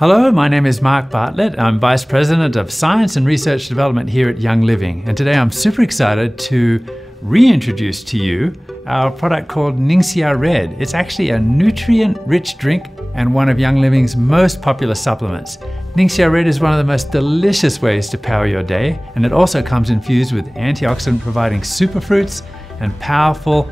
Hello, my name is Mark Bartlett. I'm Vice President of Science and Research Development here at Young Living. And today I'm super excited to reintroduce to you our product called Ningxia Red. It's actually a nutrient rich drink and one of Young Living's most popular supplements. Ningxia Red is one of the most delicious ways to power your day, and it also comes infused with antioxidant providing superfruits and powerful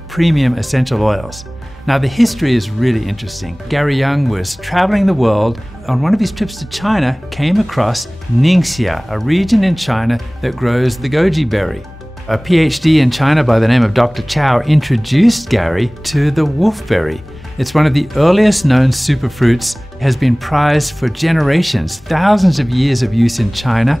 premium essential oils. Now, the history is really interesting. Gary Young was traveling the world. On one of his trips to China, came across Ningxia, a region in China that grows the goji berry. A PhD in China by the name of Dr. Chow introduced Gary to the wolfberry. It's one of the earliest known superfruits, has been prized for generations, thousands of years of use in China,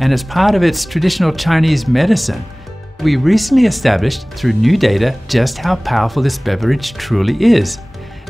and is part of its traditional Chinese medicine. We recently established through new data just how powerful this beverage truly is.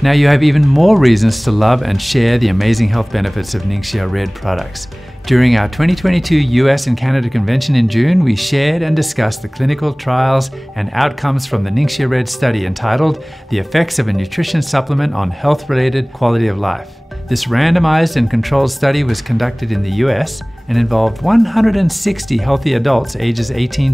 Now you have even more reasons to love and share the amazing health benefits of Ningxia Red products. During our 2022 US and Canada convention in June, we shared and discussed the clinical trials and outcomes from the Ningxia Red study entitled The Effects of a Nutrition Supplement on Health Related Quality of Life. This randomized and controlled study was conducted in the US and involved 160 healthy adults ages 18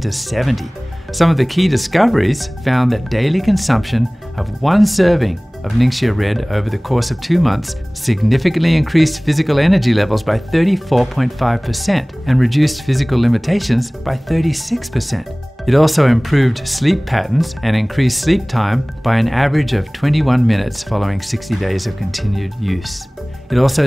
to 70. Some of the key discoveries found that daily consumption of one serving of Ningxia Red over the course of two months significantly increased physical energy levels by 34.5% and reduced physical limitations by 36%. It also improved sleep patterns and increased sleep time by an average of 21 minutes following 60 days of continued use. It also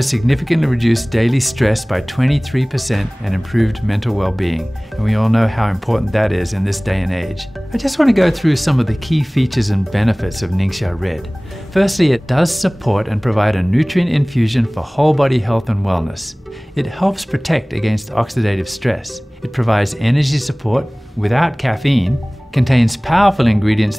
significantly reduced daily stress by 23% and improved mental well-being. And we all know how important that is in this day and age. I just want to go through some of the key features and benefits of Ningxia Red. Firstly, it does support and provide a nutrient infusion for whole body health and wellness. It helps protect against oxidative stress. It provides energy support without caffeine, contains powerful ingredients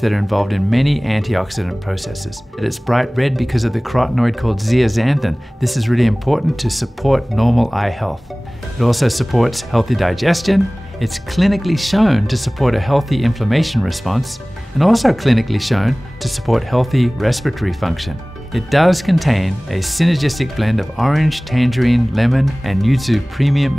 that are involved in many antioxidant processes. It's bright red because of the carotenoid called zeaxanthin. This is really important to support normal eye health. It also supports healthy digestion. It's clinically shown to support a healthy inflammation response and also clinically shown to support healthy respiratory function. It does contain a synergistic blend of orange, tangerine, lemon, and yuzu premium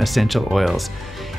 essential oils.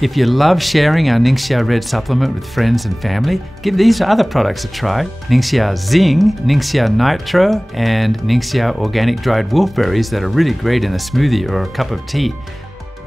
If you love sharing our Ningxia Red supplement with friends and family, give these other products a try. Ningxia Zing, Ningxia Nitro, and Ningxia Organic Dried Wolfberries that are really great in a smoothie or a cup of tea.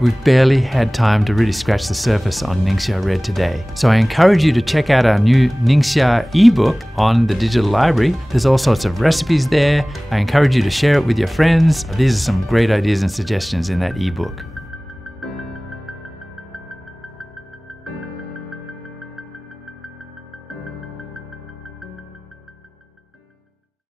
We've barely had time to really scratch the surface on Ningxia Red today. So I encourage you to check out our new Ningxia ebook on the digital library. There's all sorts of recipes there. I encourage you to share it with your friends. These are some great ideas and suggestions in that ebook.